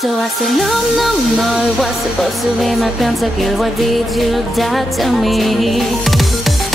So I said, no, no, no, it was supposed to be my pentakill. Why did you die to me?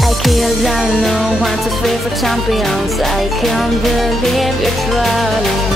I killed one, two, three four champions. I can't believe you're trolling.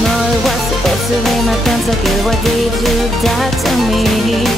No, it was supposed to be my pentakill. Why did you die to me?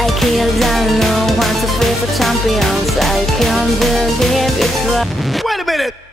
I killed one, two, three four champions. I can't believe you're trolling. Wait a minute!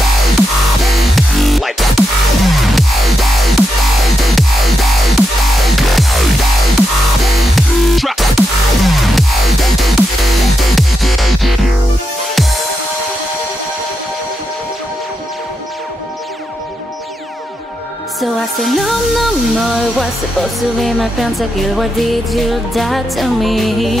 So I said, no, no, no, it was supposed to be my pentakill. Why did you die to me?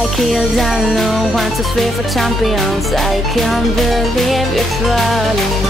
I killed alone, three four champions. I can't believe you're trolling.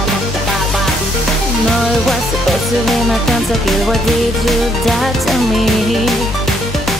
No, it was supposed to be my pentakill. Why did you die to me?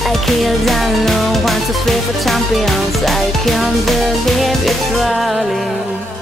I killed alone, three four champions. I can't believe you're trolling.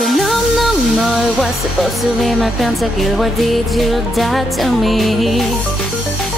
No, no, no, it was supposed to be my pentakill. Why did you die to me?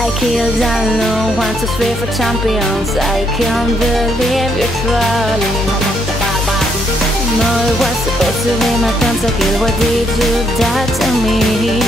I killed alone, one, two, three four champions. I can't believe you're trolling. No, it was supposed to be my pentakill. Why did you die to me?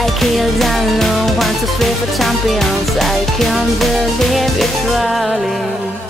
I killed alone, one, two, three four champions. I can't believe you're trolling.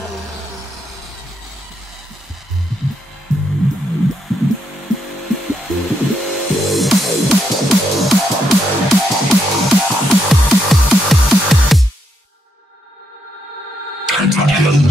Heaven.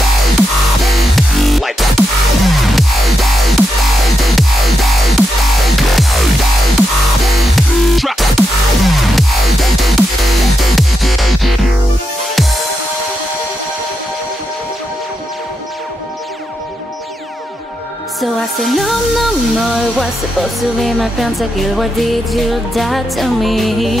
Said no, no, no, it was supposed to be my pentakill Why did you die to me?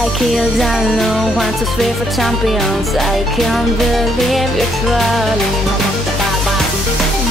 I killed alone, one, two, three four champions. I can't believe you're trolling.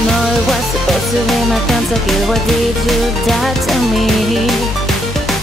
No, it was supposed to be my pentakill Why did you die to me?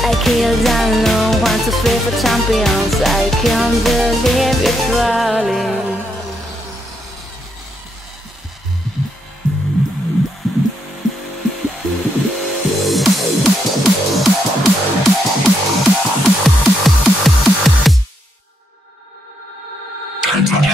I killed alone, one, two, three four champions. I can't believe you're trolling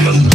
Diamond.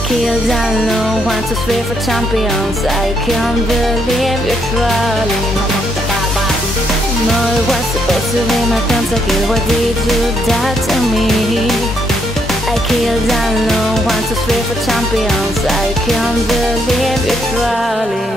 Killed alone One, two, three four champions. I can't believe you're trolling. No, it was supposed to be my pentakill Why did you die to me? I killed alone One, two, three four champions. I can't believe you're trolling